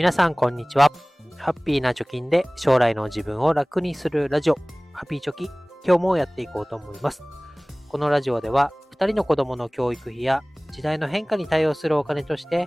皆さん、こんにちは。ハッピーな貯金で将来の自分を楽にするラジオ、ハッピーチョキ、今日もやっていこうと思います。このラジオでは、2人の子供の教育費や時代の変化に対応するお金として、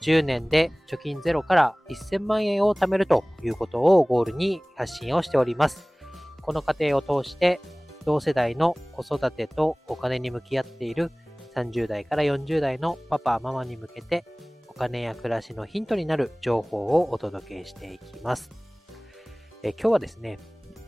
10年で貯金ゼロから1000万円を貯めるということをゴールに発信をしております。この過程を通して、同世代の子育てとお金に向き合っている30代から40代のパパ、ママに向けて金や暮らしのヒントになる情報をお届けしていきます。え今日はですね、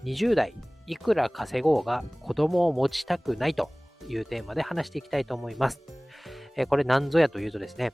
20代いくら稼ごうが子供を持ちたくないというテーマで話していきたいと思います。えこれ何ぞやというとですね、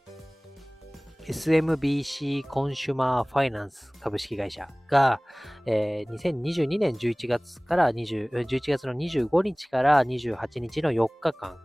SMBC コンシュマーファイナンス株式会社が、えー、2022年11月から20、11月の25日から28日の4日間、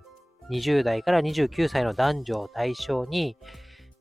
20代から29歳の男女を対象に、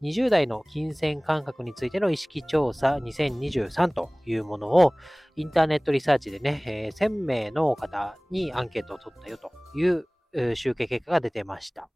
20代の金銭感覚についての意識調査2023というものをインターネットリサーチでね、えー、1000名の方にアンケートを取ったよという集計結果が出てました。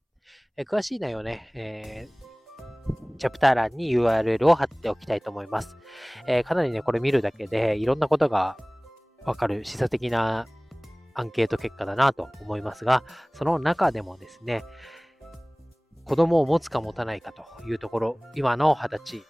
えー、詳しい内容ね、えー、チャプター欄に URL を貼っておきたいと思います。えかなりね、これ見るだけでいろんなことがわかる示唆的なアンケート結果だなと思いますが、その中でもですね、子供を持つか持たないかというところ、今の20歳、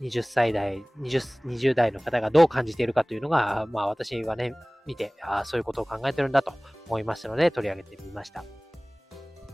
20歳代、20, 20代の方がどう感じているかというのが、まあ私はね、見て、あそういうことを考えてるんだと思いましたので取り上げてみました。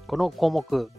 この項目、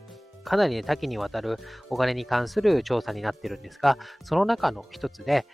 かなり、ね、多岐にわたるお金に関する調査になってるんですが、その中の一つで、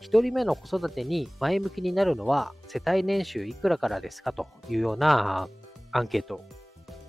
1人目の子育てに前向きになるのは世帯年収いくらからですかというようなアンケート、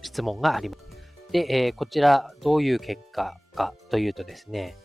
質問があります。で、え、こちらどういう結果かというとですね、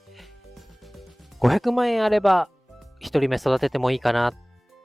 500万円あれば1人目育ててもいいかなっ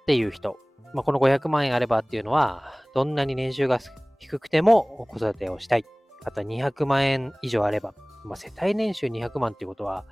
ていう人。まあ、この500万円あればっていうのは、どんなに年収が低くても子育てをしたい。あとは200万円以上あれば。まあ、世帯年収200万っていうことは、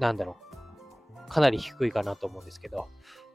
なんだろう。かなり低いかなと思うんですけど、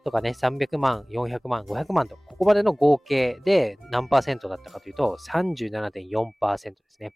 とかね、300万、400万、500万と、ここまでの合計で何パーセントだったかというと、37.4%ですね。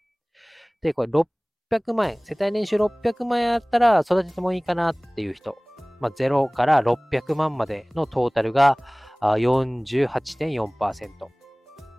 で、これ600万円、世帯年収600万円あったら育ててもいいかなっていう人、まあ、0から600万までのトータルが48.4%。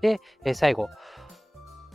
で、最後、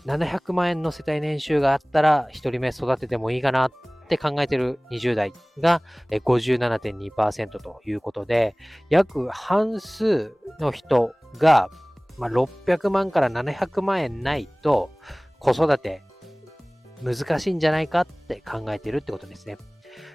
700万円の世帯年収があったら、1人目育ててもいいかなっって考えてる20代が57.2%ということで、約半数の人が、まあ、600万から700万円ないと子育て難しいんじゃないかって考えてるってことですね。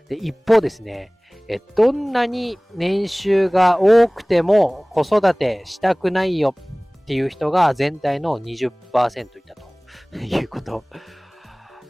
で一方ですね、えどんなに年収が多くても子育てしたくないよっていう人が全体の20%いたということ。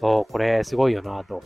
おこれすごいよなと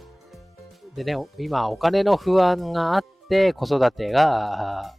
でね、今お金の不安があって子育てが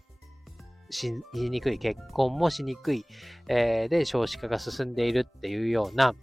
しにくい、結婚もしにくい、えー、で少子化が進んでいるっていうような、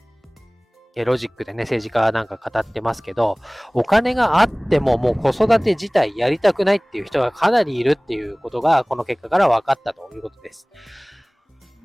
ロジックでね、政治家なんか語ってますけど、お金があってももう子育て自体やりたくないっていう人がかなりいるっていうことが、この結果から分かったということです。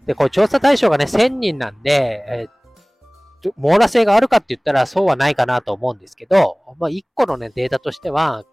で、これ調査対象がね、1000人なんで、えー網羅性があるかって言ったらそうはないかなと思うんですけど、まあ、一個のね、データとしては、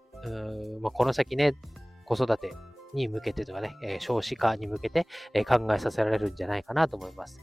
まあ、この先ね、子育てに向けてとかね、え、少子化に向けて、え、考えさせられるんじゃないかなと思います。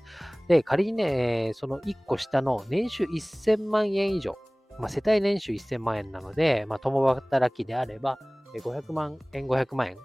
で、仮にね、その1個下の年収1000万円以上、まあ、世帯年収1000万円なので、まあ、共働きであれば、500万円、500万円、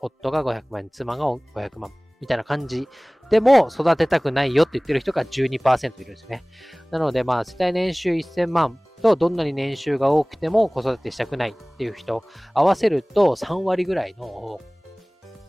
夫が500万円、妻が500万みたいな感じでも育てたくないよって言ってる人が12%いるんですね。なので、まあ、世帯年収1000万とどんなに年収が多くても子育てしたくないっていう人、合わせると3割ぐらいの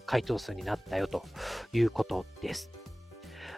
回答数になったよということです。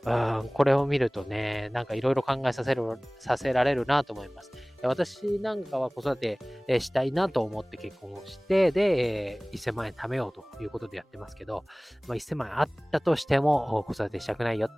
うん、これを見るとね、なんかいろいろ考えさせる、させられるなと思います。私なんかは子育てしたいなと思って結婚をして、で、1000万円貯めようということでやってますけど、まあ、1000万円あったとしても子育てしたくないよ。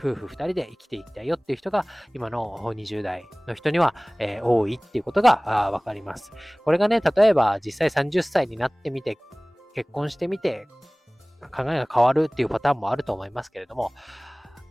夫婦2人で生きていきたいよっていう人が今の20代の人には、え、多いっていうことがわかります。これがね、例えば実際30歳になってみて、結婚してみて、考えが変わるっていうパターンもあると思いますけれども、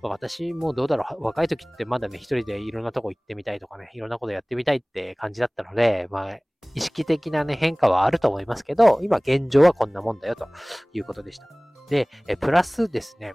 私もどうだろう、若い時ってまだね、一人でいろんなとこ行ってみたいとかね、いろんなことやってみたいって感じだったので、まあ、意識的なね、変化はあると思いますけど、今現状はこんなもんだよということでした。で、えプラスですね、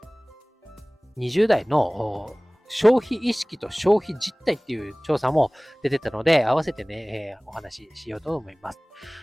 20代の消費意識と消費実態っていう調査も出てたので、合わせてね、え、お話ししようと思います、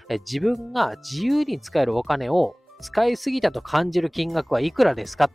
え自分が自由に使えるお金を使いすぎたと感じる金額はいくらですか?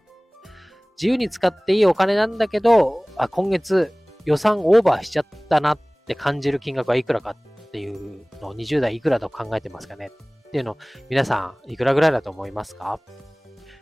自由に使っていいお金なんだけど、あ今月予算オーバーしちゃったなって感じる金額はいくらかっていうのを20代いくらと考えてますかね。っていうのを皆さんいくらぐらいだと思いますか?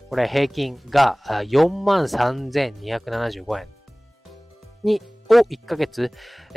これ平均が43,275円。に、を1ヶ月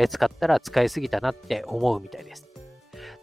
使ったら使いすぎたなって思うみたいです。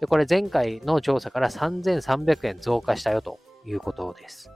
で、これ前回の調査から3300円増加したよと。いうことです。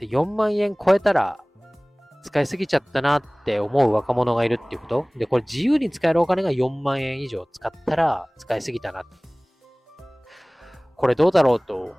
で4万円超えたら使いすぎちゃったなって思う若者がいるっていうこと？で、これ自由に使えるお金が4万円以上使ったら使いすぎたな。これどうだろうと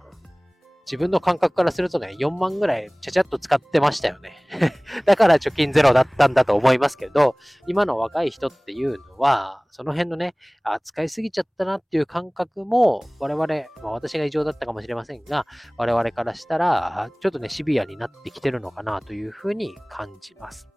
自分の感覚からするとね、4万ぐらいちゃちゃっと使ってましたよね。だから貯金ゼロだったんだと思いますけど、今の若い人っていうのは、その辺のね、あ使いすぎちゃったなっていう感覚も、我々、まあ、私が異常だったかもしれませんが、我々からしたら、ちょっとね、シビアになってきてるのかなというふうに感じます。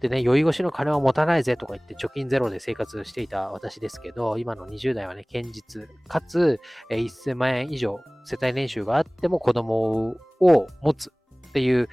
でね、酔い越しの金は持たないぜとか言って貯金ゼロで生活していた私ですけど、今の20代はね、堅実、かつ、え1000万円以上世帯年収があっても子供を持つっていう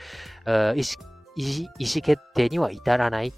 意思意思決定には至らない。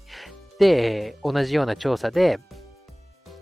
で、同じような調査で、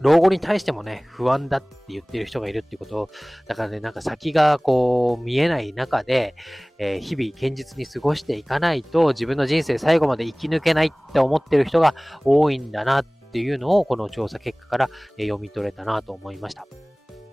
老後に対してもね、不安だって言ってる人がいるっていうことだからね、なんか先がこう見えない中で、えー、日々堅実に過ごしていかないと自分の人生最後まで生き抜けないって思ってる人が多いんだなっていうのをこの調査結果から、え読み取れたなと思いました。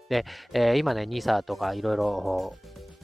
で、えー、今ね、NISA とかいろいろ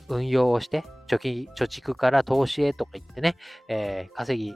運用をして、貯金、貯蓄から投資へとか言ってね、えー、稼ぎ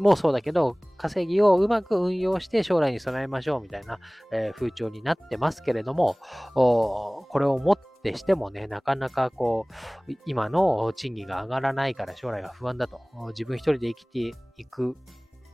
もそうだけど、稼ぎをうまく運用して将来に備えましょうみたいな、えー、風潮になってますけれども、これをもってしてもね、なかなかこう、今の賃金が上がらないから将来が不安だと、自分一人で生きていく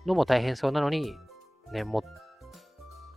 のも大変そうなのに、ね、も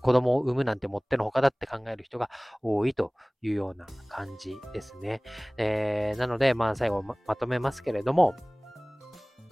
子供を産むなんてもってのほかだって考える人が多いというような感じですね。えー、なので、まあ最後まとめますけれども、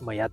まあ、や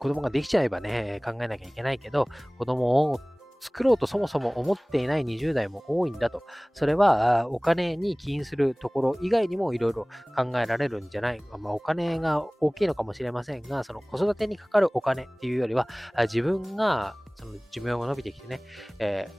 子供ができちゃえばね、考えなきゃいけないけど、子供を作ろうとそもそも思っていない20代も多いんだと。それは、お金に起因するところ以外にもいろいろ考えられるんじゃない。まあ、お金が大きいのかもしれませんが、その子育てにかかるお金っていうよりは、自分がその寿命が伸びてきてね、え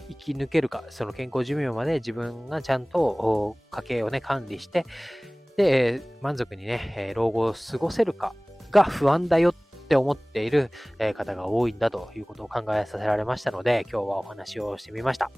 ー、生き抜けるか、その健康寿命まで自分がちゃんと家計をね、管理して、で、満足にね、老後を過ごせるかが不安だよっって思っている方が多いんだということを考えさせられましたので、今日はお話をしてみました。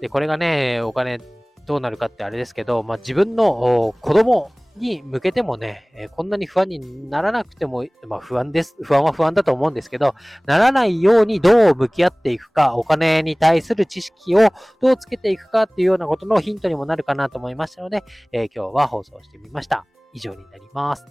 で、これがね、お金どうなるかってあれですけど、まあ、自分の子供に向けてもね、えこんなに不安にならなくても、まあ、不安です。不安は不安だと思うんですけど、ならないようにどう向き合っていくか、お金に対する知識をどうつけていくかっていうようなことのヒントにもなるかなと思いましたので、えー、今日は放送してみました。以上になります。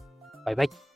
バイバイ。